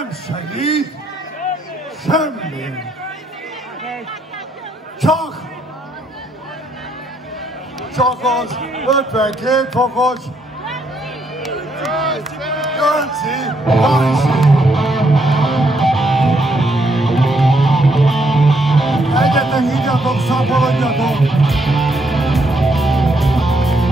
nem segít semmi. Csak, csak az 52 fokos Gönci Pancsi.